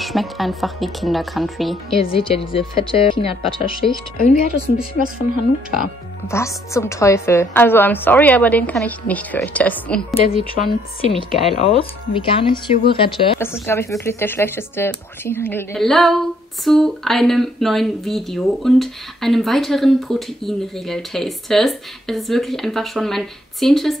es schmeckt einfach wie Kinder-Country. Ihr seht ja diese fette Peanut Butter Schicht. Irgendwie hat es ein bisschen was von Hanuta. Was zum Teufel? Also, I'm sorry, aber den kann ich nicht für euch testen. Der sieht schon ziemlich geil aus. Veganes Jogurette. Das ist, glaube ich, wirklich der schlechteste Proteinriegel. Hello zu einem neuen Video und einem weiteren Proteinriegel-Taste-Test. Es ist wirklich einfach schon mein zehntes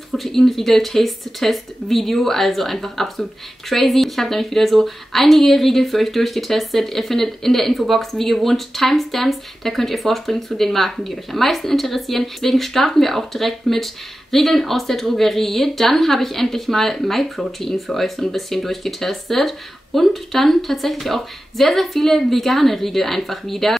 Proteinriegel-Taste-Test-Video, also einfach absolut crazy. Ich habe nämlich wieder so einige Riegel für euch durchgetestet. Ihr findet in der Infobox wie gewohnt Timestamps. Da könnt ihr vorspringen zu den Marken, die euch am meisten interessieren. Deswegen starten wir auch direkt mit Riegeln aus der Drogerie. Dann habe ich endlich mal MyProtein für euch so ein bisschen durchgetestet und dann tatsächlich auch sehr, sehr viele vegane Riegel einfach wieder.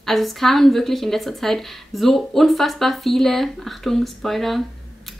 Also es kamen wirklich in letzter Zeit so unfassbar viele, Achtung, Spoiler,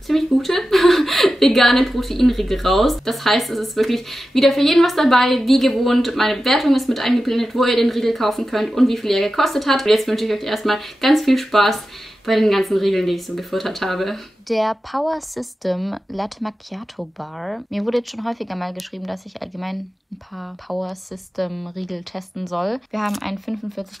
ziemlich gute vegane Proteinriegel raus. Das heißt, es ist wirklich wieder für jeden was dabei, wie gewohnt. Meine Bewertung ist mit eingeblendet, wo ihr den Riegel kaufen könnt und wie viel er gekostet hat. Und jetzt wünsche ich euch erstmal ganz viel Spaß bei den ganzen Regeln, die ich so gefuttert habe. Der Power System Latte Macchiato Bar. Mir wurde jetzt schon häufiger mal geschrieben, dass ich allgemein ein paar Power System Riegel testen soll. Wir haben einen 45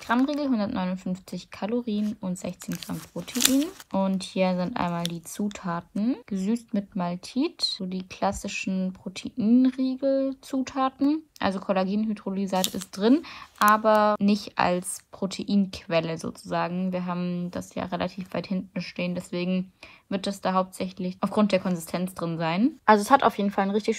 Gramm Riegel, 159 Kalorien und 16 Gramm Protein. Und hier sind einmal die Zutaten. Gesüßt mit Maltit, so die klassischen Proteinriegel-Zutaten. Also Kollagenhydrolysat ist drin, aber nicht als Proteinquelle sozusagen. Wir haben das ja relativ weit hinten stehen, deswegen wird das da hauptsächlich aufgrund der Konsistenz drin sein. Also es hat auf jeden Fall einen richtig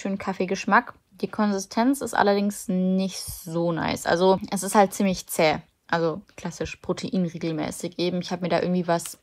schönen Kaffeegeschmack. Die Konsistenz ist allerdings nicht so nice. Also es ist halt ziemlich zäh. Also klassisch proteinriegelmäßig eben. Ich habe mir da irgendwie was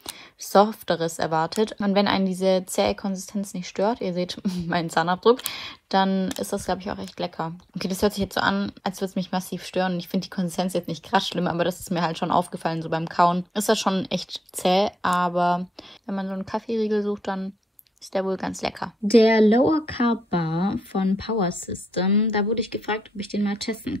Softeres erwartet. Und wenn einen diese zähe Konsistenz nicht stört, ihr seht meinen Zahnabdruck, dann ist das, glaube ich, auch echt lecker. Okay, das hört sich jetzt so an, als würde es mich massiv stören. Ich finde die Konsistenz jetzt nicht krass schlimm, aber das ist mir halt schon aufgefallen, so beim Kauen. Ist das schon echt zäh, aber wenn man so einen Kaffeeriegel sucht, dann ist der wohl ganz lecker. Der Lower Carb Bar von Power System, da wurde ich gefragt, ob ich den mal testen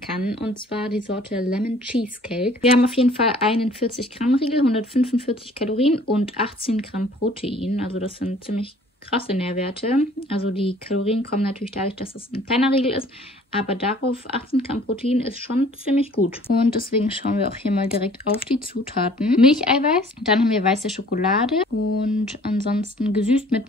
kann. Und zwar die Sorte Lemon Cheesecake. Wir haben auf jeden Fall einen 40 Gramm Riegel, 145 Kalorien und 18 Gramm Protein. Also das sind ziemlich krasse Nährwerte. Also die Kalorien kommen natürlich dadurch, dass es ein kleiner Riegel ist. Aber darauf 18 Gramm Protein ist schon ziemlich gut. Und deswegen schauen wir auch hier mal direkt auf die Zutaten. Milcheiweiß, dann haben wir weiße Schokolade und ansonsten gesüßt mit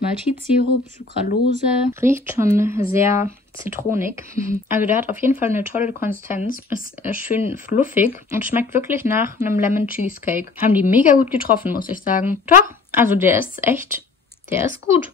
Maltitssirup, Sucralose. Riecht schon sehr zitronig. Also der hat auf jeden Fall eine tolle Konsistenz. Ist äh, schön fluffig und schmeckt wirklich nach einem Lemon Cheesecake. Haben die mega gut getroffen, muss ich sagen. Doch, also der ist echt, der ist gut.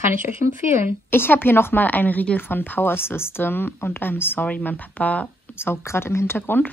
Kann ich euch empfehlen. Ich habe hier nochmal einen Riegel von Power System und I'm sorry, mein Papa saugt gerade im Hintergrund.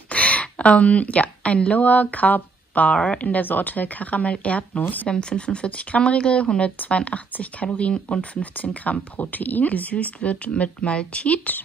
ähm, ja, ein Lower Carb Bar in der Sorte Karamell Erdnuss. Wir haben 45 Gramm Riegel, 182 Kalorien und 15 Gramm Protein. Gesüßt wird mit Maltit.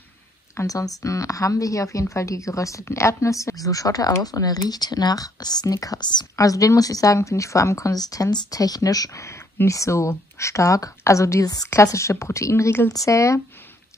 Ansonsten haben wir hier auf jeden Fall die gerösteten Erdnüsse. So schaut er aus und er riecht nach Snickers. Also den muss ich sagen, finde ich vor allem konsistenztechnisch nicht so stark. Also dieses klassische Proteinriegelzäh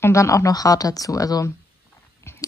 und dann auch noch hart dazu. Also,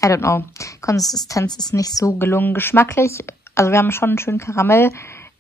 I don't know. Konsistenz ist nicht so gelungen. Geschmacklich, also wir haben schon einen schönen Karamell.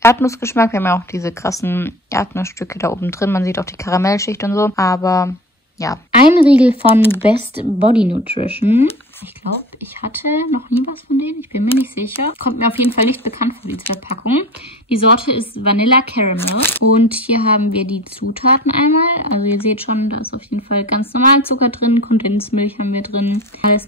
Erdnussgeschmack, wir haben ja auch diese krassen Erdnussstücke da oben drin. Man sieht auch die Karamellschicht und so. Aber ja. Ein Riegel von Best Body Nutrition. Ich glaube, ich hatte noch nie was von denen. Ich bin mir nicht sicher. Kommt mir auf jeden Fall nicht bekannt vor, die Verpackung. Die Sorte ist Vanilla Caramel. Und hier haben wir die Zutaten einmal. Also ihr seht schon, da ist auf jeden Fall ganz normal Zucker drin. Kondensmilch haben wir drin. Alles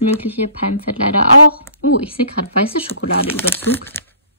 mögliche. Palmfett leider auch. Oh, ich sehe gerade weiße Schokoladeüberzug.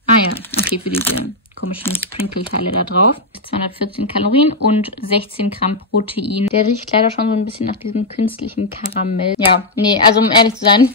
Ah ja, okay, für diese komischen Sprinkle-Teile da drauf. 214 Kalorien und 16 Gramm Protein. Der riecht leider schon so ein bisschen nach diesem künstlichen Karamell. Ja, nee, also um ehrlich zu sein,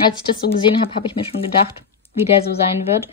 als ich das so gesehen habe, habe ich mir schon gedacht, wie der so sein wird.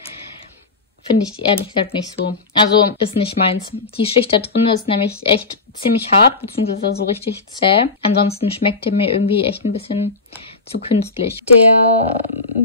Finde ich ehrlich gesagt nicht so. Also ist nicht meins. Die Schicht da drin ist nämlich echt ziemlich hart, beziehungsweise so richtig zäh. Ansonsten schmeckt der mir irgendwie echt ein bisschen zu künstlich. Der,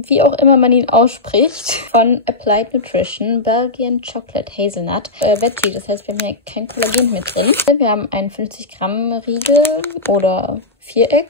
wie auch immer man ihn ausspricht, von Applied Nutrition, Belgian Chocolate Hazelnut, äh, Veggie. Das heißt, wir haben hier kein Kollagen mit drin. Wir haben einen 50 Gramm Riegel oder Viereck,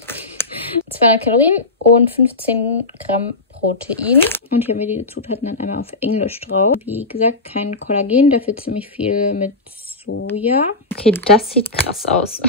200 Kalorien und 15 Gramm Protein. Und hier haben wir die Zutaten dann einmal auf Englisch drauf. Wie gesagt, kein Kollagen, dafür ziemlich viel mit Soja. Okay, das sieht krass aus.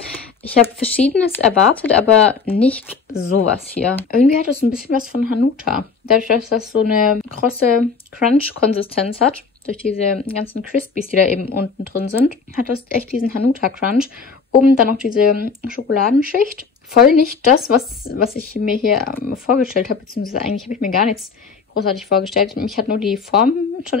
Ich habe Verschiedenes erwartet, aber nicht sowas hier. Irgendwie hat es ein bisschen was von Hanuta. Dadurch, dass das so eine krosse Crunch-Konsistenz hat, durch diese ganzen Crispies, die da eben unten drin sind, hat das echt diesen Hanuta-Crunch. Oben dann noch diese Schokoladenschicht. Voll nicht das, was, was ich mir hier ähm, vorgestellt habe, beziehungsweise eigentlich habe ich mir gar nichts großartig vorgestellt. Mich hat nur die Form schon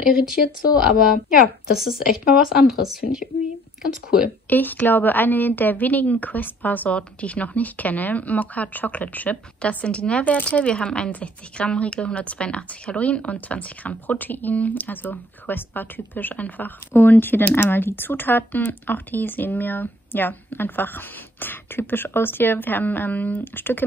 irritiert so, aber ja, das ist echt mal was anderes. Finde ich irgendwie ganz cool. Ich glaube, eine der wenigen Questbar-Sorten, die ich noch nicht kenne, Mokka Chocolate Chip. Das sind die Nährwerte. Wir haben einen 60 Gramm Riegel, 182 Kalorien und 20 Gramm Protein. Also Questbar typisch einfach. Und hier dann einmal die Zutaten. Auch die sehen mir ja, einfach typisch aus hier. Wir haben ähm, Stücke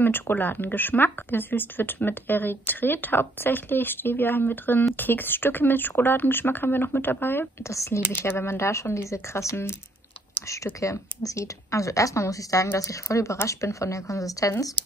mit Schokoladengeschmack. Gesüßt wird mit Erythrit hauptsächlich. Stevia haben wir drin. Keksstücke mit Schokoladengeschmack haben wir noch mit dabei. Das liebe ich ja, wenn man da schon diese krassen Stücke sieht. Also erstmal muss ich sagen, dass ich voll überrascht bin von der Konsistenz.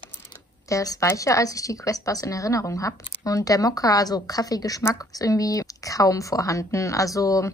Der ist weicher, als ich die Questbars in Erinnerung habe. Und der Mokka, also Kaffeegeschmack, ist irgendwie kaum vorhanden. Also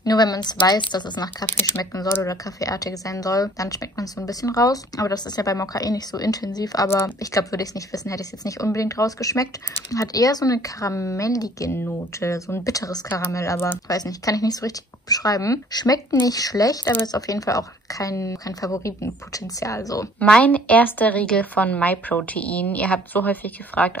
nur wenn man es weiß, dass es nach Kaffee schmecken soll oder kaffeeartig sein soll, dann schmeckt man es so ein bisschen raus. Aber das ist ja bei Mokka eh nicht so intensiv. Aber ich glaube, würde ich es nicht wissen, hätte ich es jetzt nicht unbedingt rausgeschmeckt. Hat eher so eine karamellige Note, so ein bitteres Karamell, aber weiß nicht, kann ich nicht so richtig beschreiben. Schmeckt nicht schlecht, aber ist auf jeden Fall auch kein, kein Favoritenpotenzial so. Mein erster Riegel von MyProtein. Ihr habt so häufig gefragt,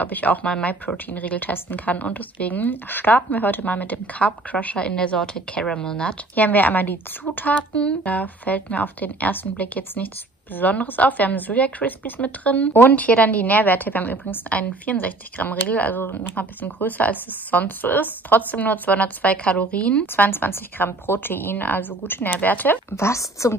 ob ich auch mal MyProtein-Riegel testen kann und deswegen starten wir heute mal mit dem Carb Crusher in der Sorte Caramel Nut. Hier haben wir einmal die Zutaten. Da fällt mir auf den ersten Blick jetzt nichts Besonderes auf. Wir haben Soja Crispies mit drin. Und hier dann die Nährwerte. Wir haben übrigens einen 64 Gramm Riegel, also noch mal ein bisschen größer, als es sonst so ist. Trotzdem nur 202 Kalorien, 22 Gramm Protein, also gute Nährwerte. Was zum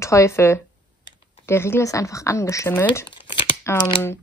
Teufel? Der Riegel ist einfach angeschimmelt. Ähm,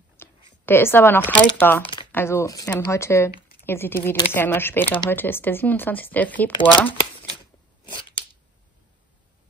der ist aber noch haltbar. Also wir haben heute, ihr seht die Videos ja immer später, heute ist der 27. Februar.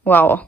Wow.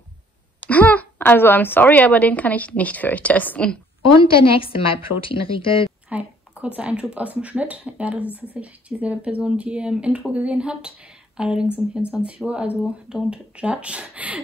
Also I'm sorry, aber den kann ich nicht für euch testen. Und der nächste MyProtein-Riegel. Hi, kurzer Einschub aus dem Schnitt. Ja, das ist tatsächlich dieselbe Person, die ihr im Intro gesehen habt. Allerdings um 24 Uhr, also don't judge.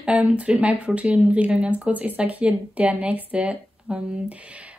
Ähm, zu den MyProtein-Riegeln ganz kurz. Ich sage hier der nächste. Ähm,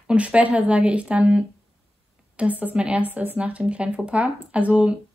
und später sage ich dann, dass das mein erster ist nach dem kleinen Fauxpas. Also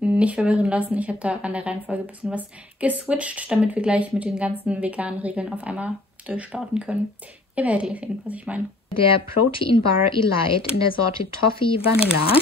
nicht verwirren lassen. Ich habe da an der Reihenfolge ein bisschen was geswitcht, damit wir gleich mit den ganzen veganen Regeln auf einmal durchstarten können. Ihr werdet eh sehen, was ich meine. Der Protein Bar Elite in der Sorte Toffee Vanilla.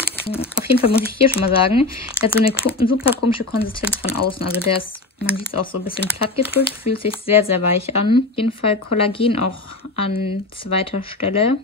Auf jeden Fall muss ich hier schon mal sagen, er hat so eine super komische Konsistenz von außen. Also der ist, man sieht es auch so ein bisschen platt gedrückt, fühlt sich sehr, sehr weich an. Auf jeden Fall Kollagen auch an zweiter Stelle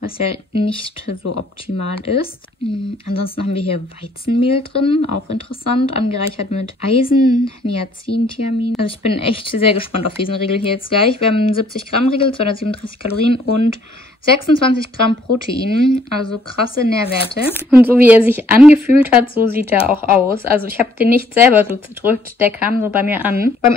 was ja nicht so optimal ist. Mhm. Ansonsten haben wir hier Weizenmehl drin, auch interessant, angereichert mit Eisen, Niacin, Thiamin. Also ich bin echt sehr gespannt auf diesen Riegel hier jetzt gleich. Wir haben einen 70 Gramm Riegel, 237 Kalorien und 26 Gramm Protein, also krasse Nährwerte. Und so wie er sich angefühlt hat, so sieht er auch aus. Also ich habe den nicht selber so zerdrückt, der kam so bei mir an. Beim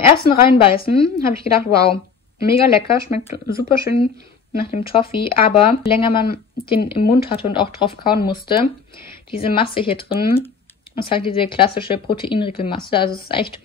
ersten reinbeißen habe ich gedacht, wow, mega lecker, schmeckt super schön nach dem Toffee, aber länger man den im Mund hatte und auch drauf kauen musste, diese Masse hier drin ist halt diese klassische Proteinriegelmasse. Also es ist echt,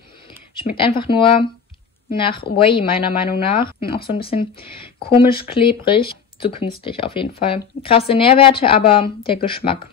schmeckt einfach nur nach Whey meiner Meinung nach. Und auch so ein bisschen komisch klebrig, zu künstlich auf jeden Fall. Krasse Nährwerte, aber der Geschmack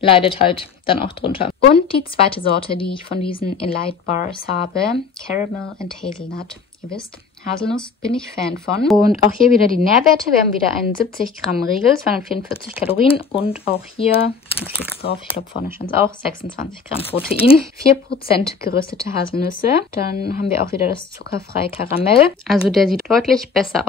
leidet halt dann auch drunter. Und die zweite Sorte, die ich von diesen Elite Bars habe, Caramel and Hazelnut. Ihr wisst, Haselnuss bin ich Fan von. Und auch hier wieder die Nährwerte. Wir haben wieder einen 70 Gramm Riegel, 244 Kalorien und auch hier, steht drauf, ich glaube vorne stand es auch, 26 Gramm Protein, 4% geröstete Haselnüsse. Dann haben wir auch wieder das zuckerfreie Karamell. Also der sieht deutlich besser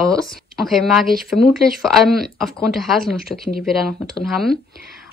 aus. Okay, mag ich vermutlich, vor allem aufgrund der Haselnussstückchen, die wir da noch mit drin haben.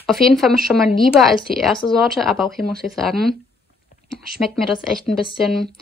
Auf jeden Fall schon mal lieber als die erste Sorte, aber auch hier muss ich sagen, schmeckt mir das echt ein bisschen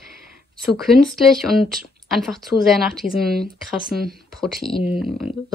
zu künstlich und einfach zu sehr nach diesem krassen Protein.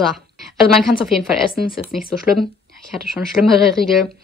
Also man kann es auf jeden Fall essen, ist jetzt nicht so schlimm. Ich hatte schon schlimmere Riegel,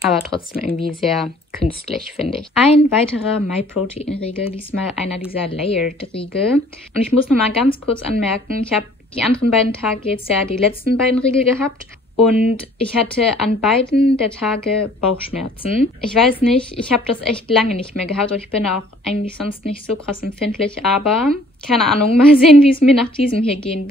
aber trotzdem irgendwie sehr künstlich, finde ich. Ein weiterer MyProtein-Riegel, diesmal einer dieser Layered-Riegel. Und ich muss noch mal ganz kurz anmerken, ich habe die anderen beiden Tage jetzt ja die letzten beiden Riegel gehabt und ich hatte an beiden der Tage Bauchschmerzen. Ich weiß nicht, ich habe das echt lange nicht mehr gehabt und ich bin auch eigentlich sonst nicht so krass empfindlich, aber keine Ahnung, mal sehen, wie es mir nach diesem hier gehen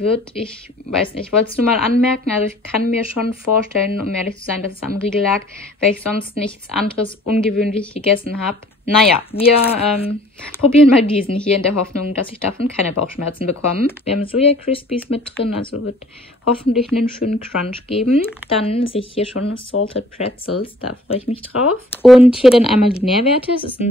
wird. Ich weiß nicht, ich wollte es nur mal anmerken. Also ich kann mir schon vorstellen, um ehrlich zu sein, dass es am Riegel lag, weil ich sonst nichts anderes ungewöhnlich gegessen habe. Naja, wir ähm, probieren mal diesen hier in der Hoffnung, dass ich davon keine Bauchschmerzen bekomme. Wir haben Soja Crispies mit drin, also wird hoffentlich einen schönen Crunch geben. Dann sehe ich hier schon Salted Pretzels, da freue ich mich drauf. Und hier dann einmal die Nährwerte. Es ist ein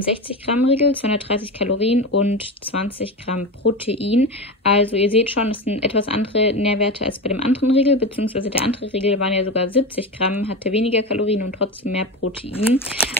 60 Gramm Riegel, 230 Kalorien und 20 Gramm Protein. Also ihr seht schon, es sind etwas andere Nährwerte als bei dem anderen Riegel, beziehungsweise der andere Riegel waren ja sogar 70 Gramm, hatte weniger Kalorien und trotzdem mehr Protein.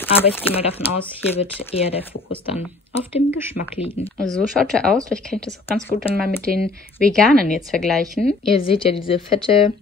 Aber ich gehe mal davon aus, hier wird eher der Fokus dann auf dem Geschmack liegen. Also so schaut er aus. Vielleicht kann ich das auch ganz gut dann mal mit den veganen jetzt vergleichen. Ihr seht ja diese fette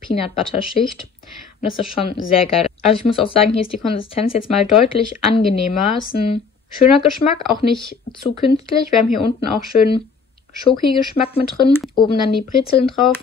Peanut Butter Schicht. Und das ist schon sehr geil. Also ich muss auch sagen, hier ist die Konsistenz jetzt mal deutlich angenehmer. Ist ein schöner Geschmack, auch nicht zu künstlich. Wir haben hier unten auch schön Schoki-Geschmack mit drin. Oben dann die Brezeln drauf.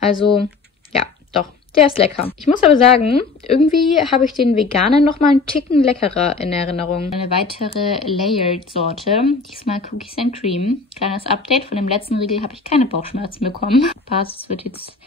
Also der ist lecker. Ich muss aber sagen, irgendwie habe ich den veganen noch mal einen Ticken leckerer in Erinnerung. Eine weitere Layered-Sorte. Diesmal Cookies and Cream. Kleines Update. Von dem letzten Riegel habe ich keine Bauchschmerzen bekommen. Basis wird jetzt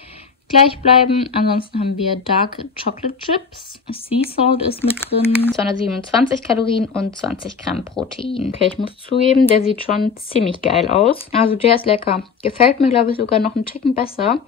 gleich bleiben. Ansonsten haben wir Dark Chocolate Chips. Sea Salt ist mit drin. 227 Kalorien und 20 Gramm Protein. Okay, ich muss zugeben, der sieht schon ziemlich geil aus. Also der ist lecker. Gefällt mir, glaube ich, sogar noch einen Ticken besser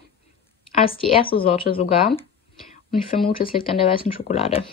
als die erste Sorte sogar. Und ich vermute, es liegt an der weißen Schokolade.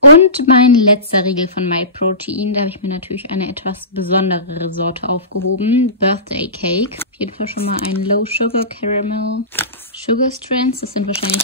Und mein letzter Riegel von MyProtein, da habe ich mir natürlich eine etwas besonderere Sorte aufgehoben. Birthday Cake. Auf jeden Fall schon mal ein Low Sugar Caramel Sugar Strands. Das sind wahrscheinlich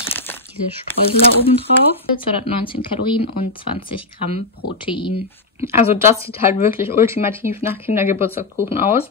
diese Streusel da oben drauf. 219 Kalorien und 20 Gramm Protein. Also das sieht halt wirklich ultimativ nach Kindergeburtstagskuchen aus.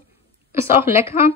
Ist auch lecker.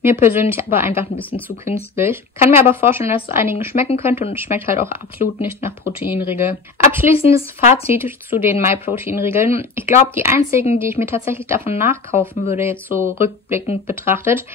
Mir persönlich aber einfach ein bisschen zu künstlich. Kann mir aber vorstellen, dass es einigen schmecken könnte und schmeckt halt auch absolut nicht nach Proteinriegel. Abschließendes Fazit zu den MyProtein-Riegeln. Ich glaube, die einzigen, die ich mir tatsächlich davon nachkaufen würde, jetzt so rückblickend betrachtet,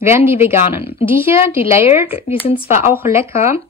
wären die veganen. Die hier, die Layered, die sind zwar auch lecker,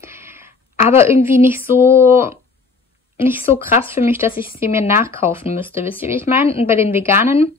aber irgendwie nicht so nicht so krass für mich, dass ich sie mir nachkaufen müsste. Wisst ihr, wie ich meine? Und bei den veganen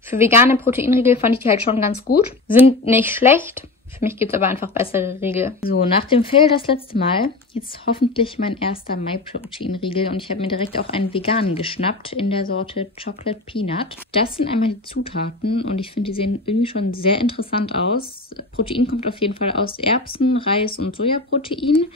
für vegane Proteinriegel fand ich die halt schon ganz gut. Sind nicht schlecht. Für mich gibt es aber einfach bessere Riegel. So, nach dem Fail das letzte Mal. Jetzt hoffentlich mein erster MyProtein-Riegel. Und ich habe mir direkt auch einen veganen geschnappt in der Sorte Chocolate Peanut. Das sind einmal die Zutaten und ich finde, die sehen irgendwie schon sehr interessant aus. Protein kommt auf jeden Fall aus Erbsen, Reis und Sojaprotein.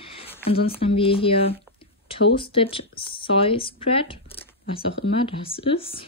Ansonsten haben wir hier Toasted Soy Spread, was auch immer das ist.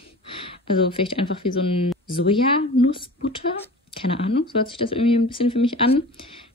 Also vielleicht einfach wie so ein Sojanussbutter. Keine Ahnung, so hört sich das irgendwie ein bisschen für mich an.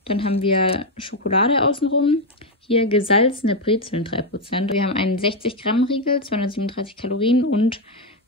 Dann haben wir Schokolade außenrum. Hier gesalzene Brezeln 3%. Wir haben einen 60 Gramm Riegel, 237 Kalorien und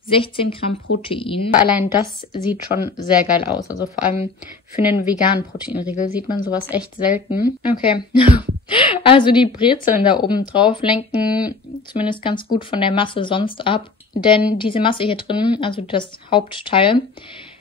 16 Gramm Protein. Allein das sieht schon sehr geil aus. Also vor allem für einen veganen Proteinriegel sieht man sowas echt selten. Okay. also die Brezeln da oben drauf lenken zumindest ganz gut von der Masse sonst ab. Denn diese Masse hier drin, also das Hauptteil,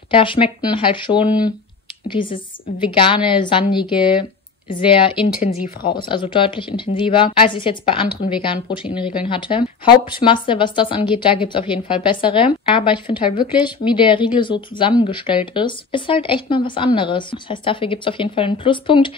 da schmeckten halt schon dieses vegane, sandige sehr intensiv raus, also deutlich intensiver, als ich es jetzt bei anderen veganen Proteinriegeln hatte. Hauptmasse, was das angeht, da gibt's auf jeden Fall bessere. Aber ich finde halt wirklich, wie der Riegel so zusammengestellt ist, ist halt echt mal was anderes. Das heißt, dafür gibt's auf jeden Fall einen Pluspunkt.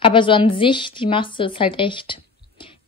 Aber so an sich, die Masse ist halt echt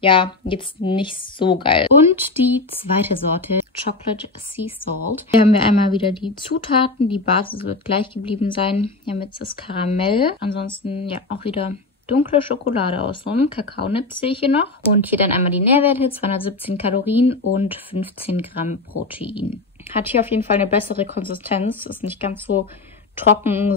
ja, jetzt nicht so geil. Und die zweite Sorte, Chocolate Sea Salt. Hier haben wir einmal wieder die Zutaten. Die Basis wird gleich geblieben sein. Hier mit das Karamell. Ansonsten ja auch wieder dunkle Schokolade außenrum. Kakaonips sehe ich hier noch. Und hier dann einmal die Nährwerte. 217 Kalorien und 15 Gramm Protein. Hat hier auf jeden Fall eine bessere Konsistenz. Ist nicht ganz so trocken,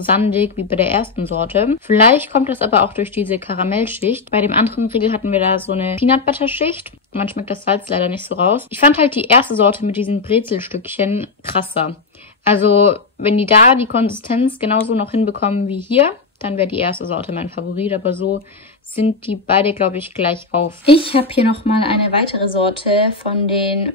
sandig wie bei der ersten Sorte. Vielleicht kommt das aber auch durch diese Karamellschicht. Bei dem anderen Riegel hatten wir da so eine Peanut Butter Schicht. Man schmeckt das Salz leider nicht so raus. Ich fand halt die erste Sorte mit diesen Brezelstückchen krasser. Also, wenn die da die Konsistenz genauso noch hinbekommen wie hier, dann wäre die erste Sorte mein Favorit. Aber so sind die beide, glaube ich, gleich auf. Ich habe hier nochmal eine weitere Sorte von den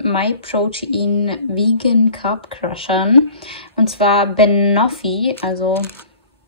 My Protein Vegan Carb Crushern. Und zwar Banoffee, also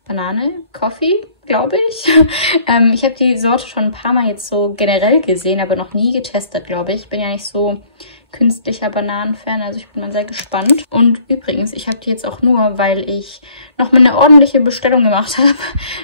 Banane, Coffee, glaube ich. ähm, ich habe die Sorte schon ein paar Mal jetzt so generell gesehen, aber noch nie getestet, glaube ich. Ich bin ja nicht so künstlicher Bananen-Fan. Also ich bin mal sehr gespannt. Und übrigens, ich habe die jetzt auch nur, weil ich noch mal eine ordentliche Bestellung gemacht habe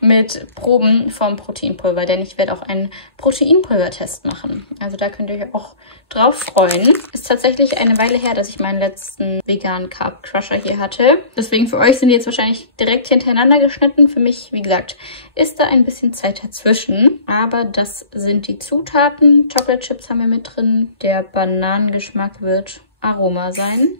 mit Proben vom Proteinpulver. Denn ich werde auch einen Proteinpulver-Test machen. Also da könnt ihr euch auch drauf freuen. Ist tatsächlich eine Weile her, dass ich meinen letzten veganen Carb Crusher hier hatte. Deswegen für euch sind die jetzt wahrscheinlich direkt hintereinander geschnitten. Für mich, wie gesagt, ist da ein bisschen Zeit dazwischen. Aber das sind die Zutaten. Chocolate Chips haben wir mit drin. Der Bananengeschmack wird Aroma sein.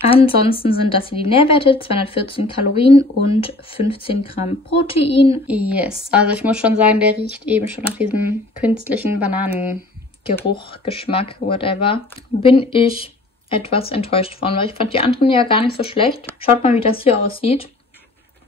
Ansonsten sind das hier die Nährwerte, 214 Kalorien und 15 Gramm Protein. Yes, also ich muss schon sagen, der riecht eben schon nach diesem künstlichen Bananengeruch, Geschmack, whatever. Bin ich etwas enttäuscht von, weil ich fand die anderen ja gar nicht so schlecht. Schaut mal, wie das hier aussieht.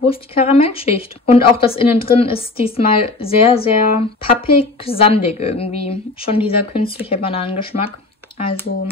Wo ist die Karamellschicht? Und auch das innen drin ist diesmal sehr, sehr pappig, sandig irgendwie. Schon dieser künstliche Bananengeschmack. Also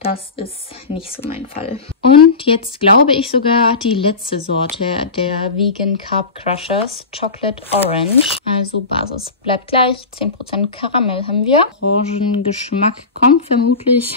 das ist nicht so mein Fall. Und jetzt glaube ich sogar die letzte Sorte der Vegan Carb Crushers, Chocolate Orange. Also Basis bleibt gleich, 10% Karamell haben wir. Orangengeschmack kommt vermutlich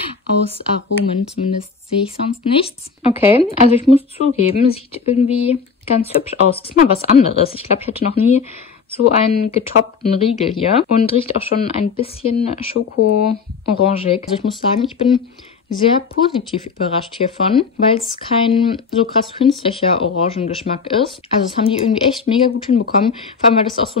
aus Aromen, zumindest sehe ich sonst nichts. Okay, also ich muss zugeben, sieht irgendwie ganz hübsch aus. Ist mal was anderes. Ich glaube, ich hatte noch nie so einen getoppten Riegel hier und riecht auch schon ein bisschen schoko-orangig. Also ich muss sagen, ich bin sehr positiv überrascht hiervon, weil es kein so krass künstlicher Orangengeschmack ist. Also das haben die irgendwie echt mega gut hinbekommen. Vor allem, weil das auch so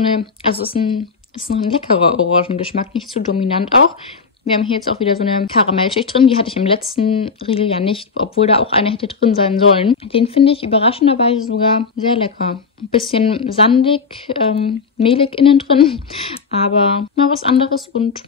eine, also es ist ein, ist ein leckerer Orangengeschmack, nicht zu dominant auch. Wir haben hier jetzt auch wieder so eine Karamellschicht drin. Die hatte ich im letzten Riegel ja nicht, obwohl da auch eine hätte drin sein sollen. Den finde ich überraschenderweise sogar sehr lecker. Ein bisschen sandig, ähm, mehlig innen drin, aber mal was anderes und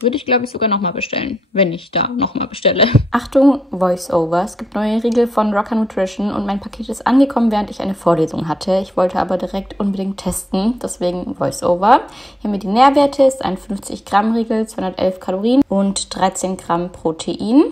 würde ich, glaube ich, sogar nochmal bestellen, wenn ich da nochmal bestelle. Achtung, Voice-Over. Es gibt neue Riegel von Rocker Nutrition und mein Paket ist angekommen, während ich eine Vorlesung hatte. Ich wollte aber direkt unbedingt testen, deswegen Voice-Over. Hier haben wir die Nährwerte, ist ein 50 Gramm Riegel, 211 Kalorien und 13 Gramm Protein.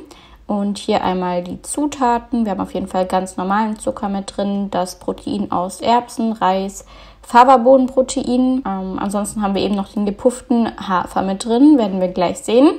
Und hier einmal die Zutaten. Wir haben auf jeden Fall ganz normalen Zucker mit drin, das Protein aus Erbsen, Reis, Faberbohnenprotein. Ähm, ansonsten haben wir eben noch den gepufften Hafer mit drin, werden wir gleich sehen.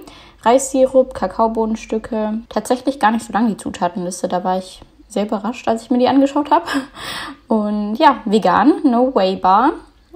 Reissirup, Kakaobohnenstücke. Tatsächlich gar nicht so lang die Zutatenliste, da war ich sehr überrascht, als ich mir die angeschaut habe. Und ja, vegan, no way bar.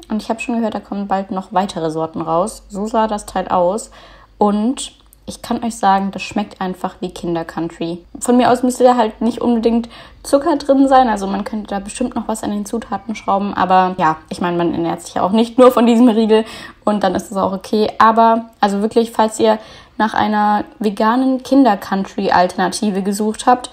Und ich habe schon gehört, da kommen bald noch weitere Sorten raus. So sah das Teil aus. Und ich kann euch sagen, das schmeckt einfach wie Kinder-Country. Von mir aus müsste da halt nicht unbedingt Zucker drin sein. Also man könnte da bestimmt noch was an den Zutaten schrauben. Aber ja, ich meine, man ernährt sich ja auch nicht nur von diesem Riegel und dann ist es auch okay. Aber also wirklich, falls ihr nach einer veganen Kinder-Country-Alternative gesucht habt,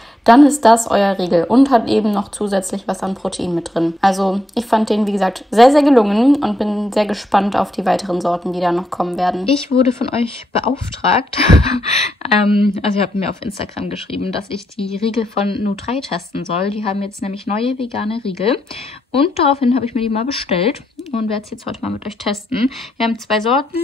dann ist das euer Riegel und hat eben noch zusätzlich was an Protein mit drin. Also ich fand den, wie gesagt, sehr, sehr gelungen und bin sehr gespannt auf die weiteren Sorten, die da noch kommen werden. Ich wurde von euch beauftragt, ähm, also ihr habt mir auf Instagram geschrieben, dass ich die Riegel von Nutri testen soll. Die haben jetzt nämlich neue vegane Riegel und daraufhin habe ich mir die mal bestellt und werde es jetzt heute mal mit euch testen. Wir haben zwei Sorten,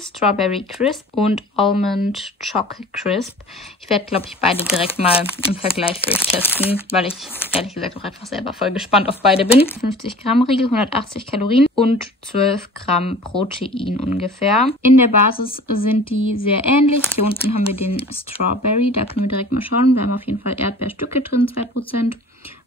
Strawberry Crisp und Almond Choc Crisp. Ich werde, glaube ich, beide direkt mal im Vergleich für euch testen, weil ich ehrlich gesagt auch einfach selber voll gespannt auf beide bin. 50 Gramm Riegel, 180 Kalorien und 12 Gramm Protein ungefähr. In der Basis sind die sehr ähnlich. Hier unten haben wir den Strawberry, da können wir direkt mal schauen. Wir haben auf jeden Fall Erdbeerstücke drin, 2%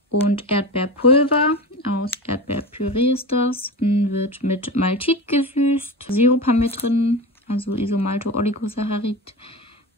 und Erdbeerpulver. Aus Erdbeerpüree ist das. Wird mit Maltit gesüßt. Sirup haben wir drin, also Isomalto-Oligosaccharid.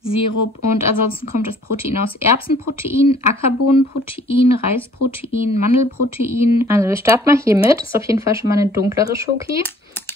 Sirup und ansonsten kommt das Protein aus Erbsenprotein, Ackerbohnenprotein, Reisprotein, Mandelprotein. Also wir starten mal hiermit. Ist auf jeden Fall schon mal eine dunklere Schoki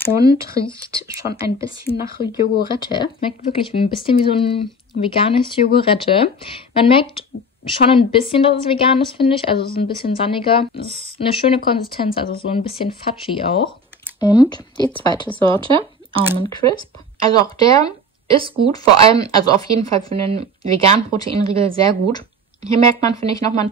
und riecht schon ein bisschen nach Jogurette. Schmeckt wirklich ein bisschen wie so ein veganes Jogurette. Man merkt schon ein bisschen, dass es vegan ist, finde ich. Also es ist ein bisschen sandiger. Es ist eine schöne Konsistenz, also so ein bisschen fudgy auch. Und die zweite Sorte, Almond Crisp. Also auch der ist gut, vor allem, also auf jeden Fall für einen veganen Proteinriegel sehr gut. Hier merkt man, finde ich, nochmal einen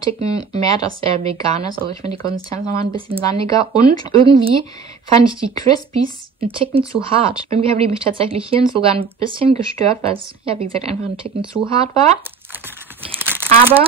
Ticken mehr, dass er vegan ist. Also ich finde die Konsistenz nochmal ein bisschen sandiger. Und irgendwie fand ich die Crispies einen Ticken zu hart. Irgendwie haben die mich tatsächlich hier sogar ein bisschen gestört, weil es, ja, wie gesagt, einfach ein Ticken zu hart war. Aber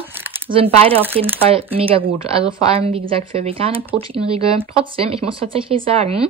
sind beide auf jeden Fall mega gut. Also vor allem, wie gesagt, für vegane Proteinriegel. Trotzdem, ich muss tatsächlich sagen,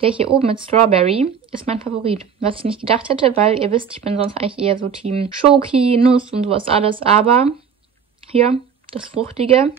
Der hier oben mit Strawberry ist mein Favorit. Was ich nicht gedacht hätte, weil ihr wisst, ich bin sonst eigentlich eher so Team Schoki, Nuss und sowas alles. Aber hier, das Fruchtige,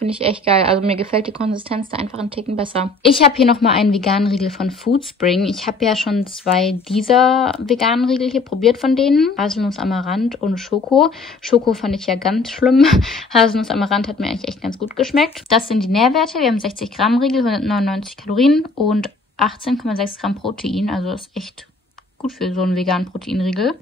Finde ich echt geil. Also mir gefällt die Konsistenz da einfach einen Ticken besser. Ich habe hier nochmal einen veganen Riegel von Foodspring. Ich habe ja schon zwei dieser veganen Riegel hier probiert von denen. Haselnuss Amaranth und Schoko. Schoko fand ich ja ganz schlimm. Haselnuss Amaranth hat mir eigentlich echt ganz gut geschmeckt. Das sind die Nährwerte. Wir haben 60 Gramm Riegel, 199 Kalorien und 18,6 Gramm Protein. Also ist echt gut für so einen veganen Proteinriegel.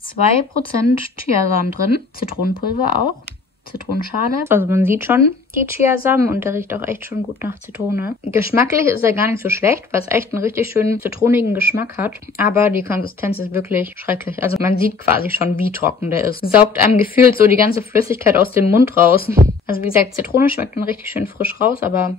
2% Chiasamen drin. Zitronenpulver auch. Zitronenschale. Also man sieht schon die Chiasamen und der riecht auch echt schon gut nach Zitrone. Geschmacklich ist er gar nicht so schlecht, weil es echt einen richtig schönen zitronigen Geschmack hat. Aber die Konsistenz ist wirklich schrecklich. Also man sieht quasi schon, wie trocken der ist. Saugt einem gefühlt so die ganze Flüssigkeit aus dem Mund raus. Also wie gesagt, Zitrone schmeckt dann richtig schön frisch raus, aber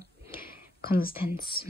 Konsistenz.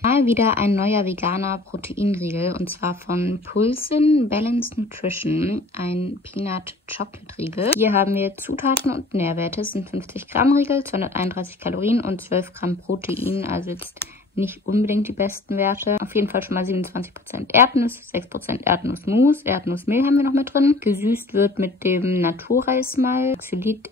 Mal wieder ein neuer veganer Proteinriegel und zwar von Pulsin Balanced Nutrition, ein Peanut Chocolate Riegel. Hier haben wir Zutaten und Nährwerte. Es sind 50 Gramm Riegel, 231 Kalorien und 12 Gramm Protein, also jetzt nicht unbedingt die besten Werte. Auf jeden Fall schon mal 27% Erdnüsse, 6% Erdnussmus, Erdnussmehl haben wir noch mit drin. Gesüßt wird mit dem Naturreismal, Xylit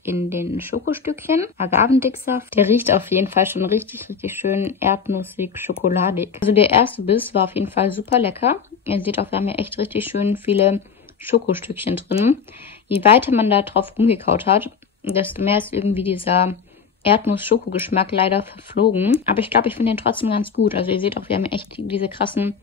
in den Schokostückchen, Agavendicksaft. Der riecht auf jeden Fall schon richtig, richtig schön erdnussig, schokoladig. Also der erste Biss war auf jeden Fall super lecker. Ihr seht auch, wir haben hier echt richtig schön viele Schokostückchen drin. Je weiter man da drauf rumgekaut hat, desto mehr ist irgendwie dieser Erdnuss-Schokogeschmack leider verflogen. Aber ich glaube, ich finde den trotzdem ganz gut. Also ihr seht auch, wir haben echt diese krassen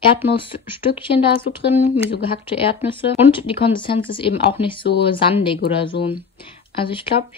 Erdnussstückchen da so drin, wie so gehackte Erdnüsse. Und die Konsistenz ist eben auch nicht so sandig oder so. Also ich glaube,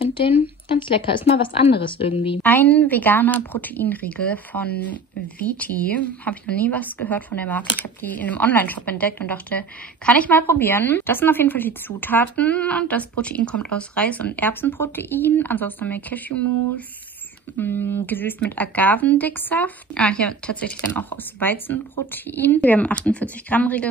finde den ganz lecker. Ist mal was anderes irgendwie. Ein veganer Proteinriegel von Viti. Habe ich noch nie was gehört von der Marke. Ich habe die in einem Online-Shop entdeckt und dachte, kann ich mal probieren. Das sind auf jeden Fall die Zutaten. Das Protein kommt aus Reis- und Erbsenprotein. Ansonsten haben wir Cashewmus, mh, gesüßt mit Agavendicksaft. Ah, hier tatsächlich dann auch aus Weizenprotein. Wir haben 48 Gramm Riegel,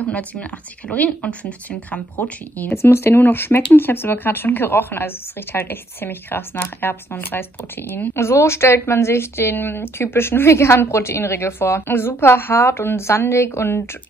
187 Kalorien und 15 Gramm Protein. Jetzt muss der nur noch schmecken. Ich habe es aber gerade schon gerochen. Also es riecht halt echt ziemlich krass nach Erbsen- und Reisprotein. So stellt man sich den typischen veganen Proteinriegel vor. Super hart und sandig und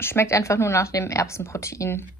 schmeckt einfach nur nach dem Erbsenprotein.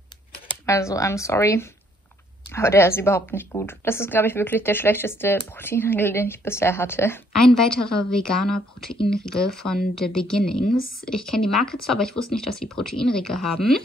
Also, I'm sorry. Aber der ist überhaupt nicht gut. Das ist, glaube ich, wirklich der schlechteste Proteinriegel, den ich bisher hatte. Ein weiterer veganer Proteinriegel von The Beginnings. Ich kenne die Marke zwar, aber ich wusste nicht, dass sie Proteinriegel haben.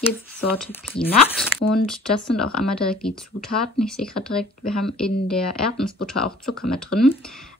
Hier ist Sorte Peanut. Und das sind auch einmal direkt die Zutaten. Ich sehe gerade direkt, wir haben in der Erdnussbutter auch Zucker mit drin.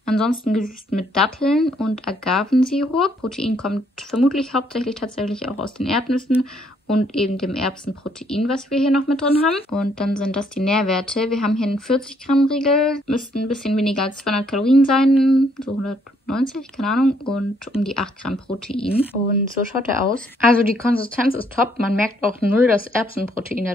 Ansonsten gesüßt mit Datteln und Agavensirup. Protein kommt vermutlich hauptsächlich tatsächlich auch aus den Erdnüssen und eben dem Erbsenprotein, was wir hier noch mit drin haben. Und dann sind das die Nährwerte. Wir haben hier einen 40 Gramm Riegel, müssten ein bisschen weniger als 200 Kalorien sein, so 190, keine Ahnung, und um die 8 Gramm Protein. Und so schaut er aus. Also die Konsistenz ist top, man merkt auch null das Erbsenprotein da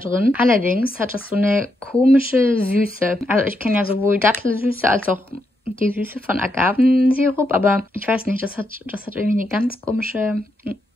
drin. Allerdings hat das so eine komische Süße. Also ich kenne ja sowohl Dattelsüße als auch die Süße von Agavensirup, aber ich weiß nicht, das hat, das hat irgendwie eine ganz komische,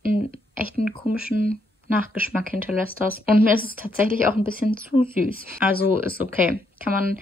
einen echten komischen Nachgeschmack hinterlässt das. Und mir ist es tatsächlich auch ein bisschen zu süß. Also ist okay. Kann man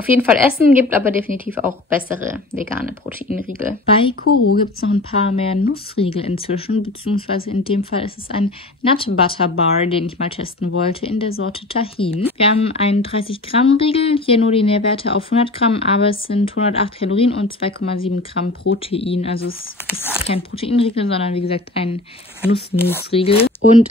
auf jeden Fall essen, gibt aber definitiv auch bessere vegane Proteinriegel. Bei Koro gibt es noch ein paar mehr Nussriegel inzwischen, beziehungsweise in dem Fall ist es ein Nut Butter Bar, den ich mal testen wollte, in der Sorte Tahin. Wir haben einen 30 Gramm Riegel, hier nur die Nährwerte auf 100 Gramm, aber es sind 108 Kalorien und 2,7 Gramm Protein. Also es ist kein Proteinriegel, sondern wie gesagt ein Nussmusriegel. Und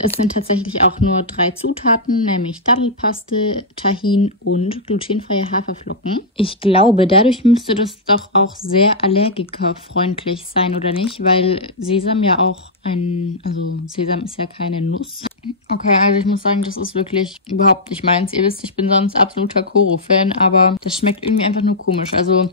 es sind tatsächlich auch nur drei Zutaten, nämlich Dattelpaste, Tahin und glutenfreie Haferflocken. Ich glaube, dadurch müsste das doch auch sehr allergikerfreundlich sein, oder nicht? Weil Sesam ja auch ein, also Sesam ist ja keine Nuss. Okay, also ich muss sagen, das ist wirklich überhaupt nicht meins. Ihr wisst, ich bin sonst absoluter Koro-Fan, aber das schmeckt irgendwie einfach nur komisch. Also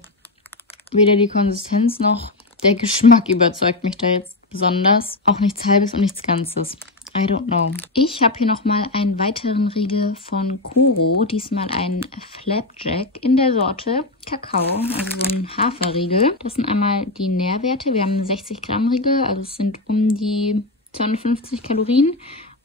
weder die Konsistenz noch der Geschmack überzeugt mich da jetzt besonders. Auch nichts Halbes und nichts Ganzes. I don't know. Ich habe hier nochmal einen weiteren Riegel von Koro. Diesmal ein Flapjack in der Sorte Kakao, also so ein Haferriegel. Das sind einmal die Nährwerte. Wir haben 60 Gramm Riegel, also es sind um die 250 Kalorien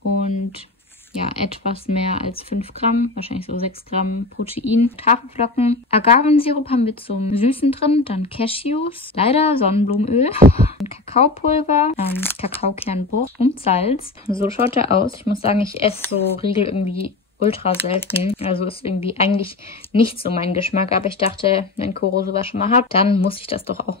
und ja etwas mehr als 5 Gramm, wahrscheinlich so 6 Gramm Protein. Haferflocken, Agavensirup haben wir zum Süßen drin, dann Cashews, leider Sonnenblumenöl, Kakaopulver, ähm, Kakaokernbruch und Salz. So schaut er aus. Ich muss sagen, ich esse so Riegel irgendwie ultra selten. Also ist irgendwie eigentlich nicht so mein Geschmack. Aber ich dachte, wenn Koro sowas schon mal hat, dann muss ich das doch auch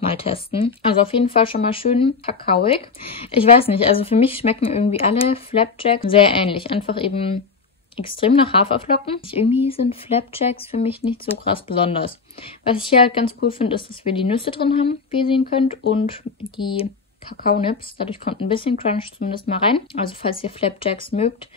mal testen. Also auf jeden Fall schon mal schön kakaoig. Ich weiß nicht, also für mich schmecken irgendwie alle Flapjack sehr ähnlich. Einfach eben extrem nach Haferflocken. Irgendwie sind Flapjacks für mich nicht so krass besonders. Was ich hier halt ganz cool finde, ist, dass wir die Nüsse drin haben, wie ihr sehen könnt, und die Kakaonips. Dadurch kommt ein bisschen Crunch zumindest mal rein. Also falls ihr Flapjacks mögt,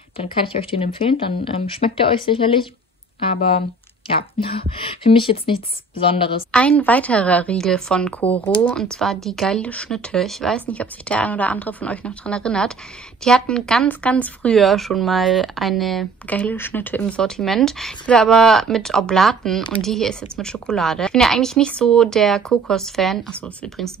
dann kann ich euch den empfehlen. Dann ähm, schmeckt er euch sicherlich. Aber ja, für mich jetzt nichts Besonderes. Ein weiterer Riegel von Koro und zwar die geile Schnitte. Ich weiß nicht, ob sich der ein oder andere von euch noch dran erinnert. Die hatten ganz, ganz früher schon mal eine geile Schnitte im Sortiment. Die war aber mit Oblaten und die hier ist jetzt mit Schokolade. Ich bin ja eigentlich nicht so der Kokos-Fan. Achso, ist übrigens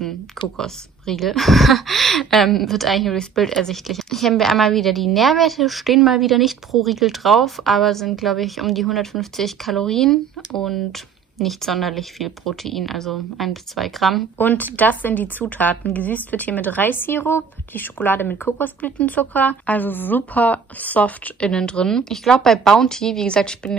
ein Kokos. Riegel. ähm, wird eigentlich nur durchs Bild ersichtlich. Hier haben wir einmal wieder die Nährwerte, stehen mal wieder nicht pro Riegel drauf, aber sind, glaube ich, um die 150 Kalorien und nicht sonderlich viel Protein, also ein bis zwei Gramm. Und das sind die Zutaten. Gesüßt wird hier mit Reissirup, die Schokolade mit Kokosblütenzucker, also super soft innen drin. Ich glaube bei Bounty, wie gesagt, ich bin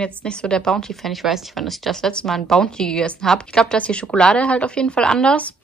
jetzt nicht so der Bounty-Fan. Ich weiß nicht, wann ich das letzte Mal ein Bounty gegessen habe. Ich glaube, da ist die Schokolade halt auf jeden Fall anders.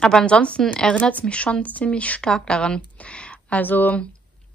Aber ansonsten erinnert es mich schon ziemlich stark daran. Also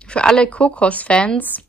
für alle Kokos-Fans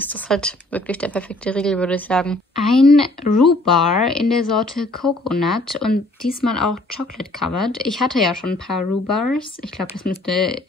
ist das halt wirklich der perfekte Riegel, würde ich sagen. Ein Rhubar in der Sorte Coconut und diesmal auch Chocolate Covered. Ich hatte ja schon ein paar Rhubars. Ich glaube, das müsste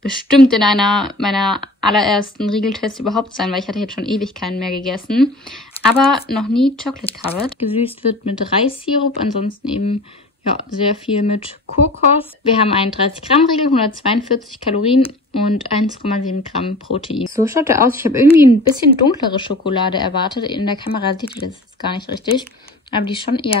bestimmt in einer meiner allerersten Riegeltests überhaupt sein, weil ich hatte jetzt schon ewig keinen mehr gegessen. Aber noch nie Chocolate Covered. Gesüßt wird mit Reissirup, ansonsten eben ja, sehr viel mit Kokos. Wir haben einen 30 Gramm Riegel, 142 Kalorien und 1,7 Gramm Protein. So schaut er aus. Ich habe irgendwie ein bisschen dunklere Schokolade erwartet. In der Kamera sieht ihr das jetzt gar nicht richtig. Aber die ist schon eher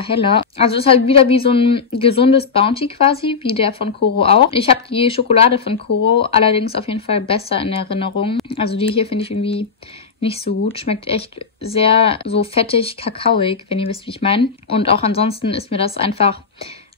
heller. Also ist halt wieder wie so ein gesundes Bounty quasi, wie der von Koro auch. Ich habe die Schokolade von Koro allerdings auf jeden Fall besser in Erinnerung. Also die hier finde ich irgendwie nicht so gut. Schmeckt echt sehr so fettig, kakaoig, wenn ihr wisst, wie ich meine. Und auch ansonsten ist mir das einfach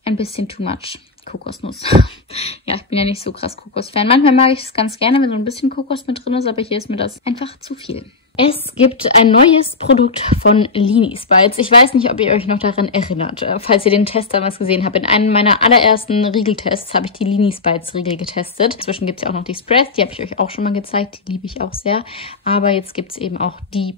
ein bisschen too much. Kokosnuss. ja, ich bin ja nicht so krass Kokos-Fan. Manchmal mag ich es ganz gerne, wenn so ein bisschen Kokos mit drin ist, aber hier ist mir das einfach zu viel. Es gibt ein neues Produkt von Lini Spites. Ich weiß nicht, ob ihr euch noch daran erinnert. Falls ihr den Test damals gesehen habt, in einem meiner allerersten Riegeltests habe ich die Lini Spites Riegel getestet. Inzwischen gibt es ja auch noch die Spreads, die habe ich euch auch schon mal gezeigt. Die liebe ich auch sehr. Aber jetzt gibt es eben auch die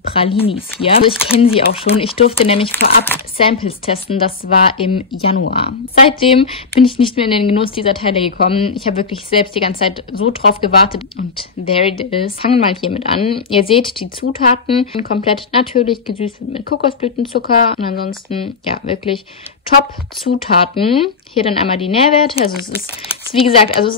Pralinis hier. Also ich kenne sie auch schon. Ich durfte nämlich vorab Samples testen. Das war im Januar. Seitdem bin ich nicht mehr in den Genuss dieser Teile gekommen. Ich habe wirklich selbst die ganze Zeit so drauf gewartet. Und there it is. Fangen wir mal hiermit an. Ihr seht die Zutaten Zutaten. Komplett natürlich gesüßt mit Kokosblütenzucker und ansonsten ja wirklich top Zutaten. Hier dann einmal die Nährwerte. Also es ist, ist wie gesagt, also es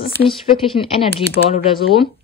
ist nicht wirklich ein Energy Ball oder so.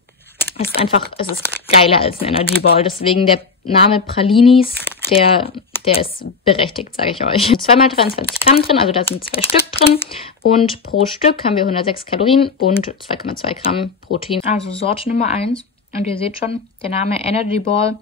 Es ist einfach, es ist geiler als ein Energy Ball. Deswegen der Name Pralinis, der der ist berechtigt, sage ich euch. Zweimal 23 Gramm drin, also da sind zwei Stück drin. Und pro Stück haben wir 106 Kalorien und 2,2 Gramm Protein. Also Sorte Nummer 1. Und ihr seht schon, der Name Energy Ball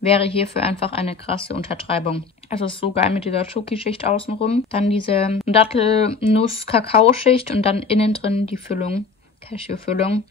wäre hierfür einfach eine krasse Untertreibung. Es ist so geil mit dieser Schoki-Schicht außenrum. Dann diese Dattel-Nuss-Kakao-Schicht und dann innen drin die Füllung, Cashew-Füllung.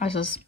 Es ist,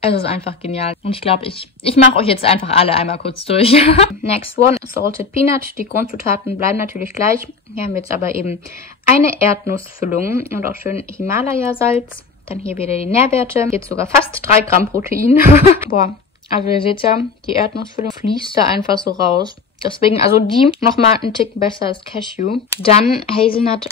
es ist einfach genial. Und ich glaube, ich, ich mache euch jetzt einfach alle einmal kurz durch. Next one, Salted Peanut. Die Grundzutaten bleiben natürlich gleich. Hier haben wir jetzt aber eben eine Erdnussfüllung und auch schön Himalaya-Salz. Dann hier wieder die Nährwerte. Jetzt sogar fast 3 Gramm Protein. Boah, also ihr seht ja, die Erdnussfüllung fließt da einfach so raus. Deswegen, also die nochmal einen Tick besser als Cashew. Dann Hazelnut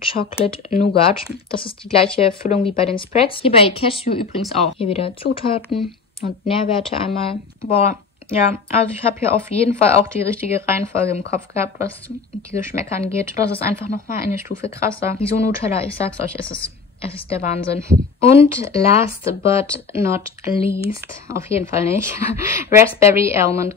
Chocolate Nougat. Das ist die gleiche Füllung wie bei den Spreads. Hier bei Cashew übrigens auch. Hier wieder Zutaten und Nährwerte einmal. Boah, ja, also ich habe hier auf jeden Fall auch die richtige Reihenfolge im Kopf gehabt, was die Geschmäcker angeht. Das ist einfach nochmal eine Stufe krasser. Wieso Nutella? Ich sag's euch, es ist ist der Wahnsinn. Und last but not least, auf jeden Fall nicht, Raspberry Almond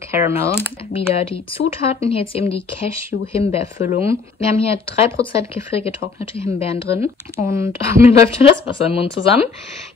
Caramel. Wieder die Zutaten, hier jetzt eben die Cashew-Himbeerfüllung. Wir haben hier 3% gefriergetrocknete Himbeeren drin und mir läuft schon das Wasser im Mund zusammen.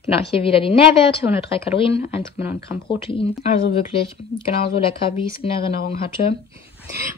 Genau, hier wieder die Nährwerte, 103 Kalorien, 1,9 Gramm Protein. Also wirklich genauso lecker, wie ich es in Erinnerung hatte.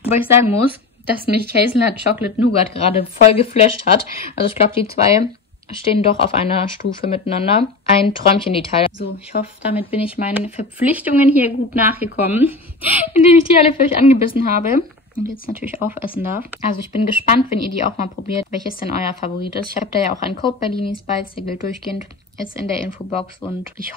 Wobei ich sagen muss, dass mich Hazelnut Chocolate Nougat gerade voll geflasht hat. Also ich glaube, die zwei stehen doch auf einer Stufe miteinander. Ein Träumchen die Teile. So, ich hoffe, damit bin ich meinen Verpflichtungen hier gut nachgekommen, indem ich die alle für euch angebissen habe. Und jetzt natürlich aufessen darf. Also ich bin gespannt, wenn ihr die auch mal probiert, welches denn euer Favorit ist. Ich habe da ja auch einen Code bei Linis Bites, der gilt durchgehend ist in der Infobox und ich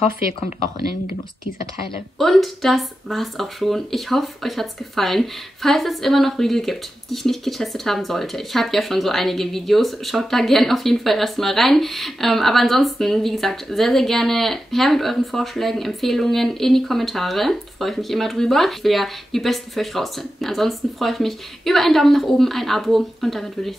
hoffe, ihr kommt auch in den Genuss dieser Teile. Und das war's auch schon. Ich hoffe, euch hat's gefallen. Falls es immer noch Riegel gibt, die ich nicht getestet haben sollte. Ich habe ja schon so einige Videos. Schaut da gerne auf jeden Fall erstmal rein. Ähm, aber ansonsten, wie gesagt, sehr, sehr gerne her mit euren Vorschlägen, Empfehlungen in die Kommentare. Freue ich mich immer drüber. Ich will ja die besten für euch rausfinden. Ansonsten freue ich mich über einen Daumen nach oben, ein Abo und damit würde ich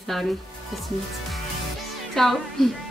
sagen, bis zum nächsten Mal. Ciao!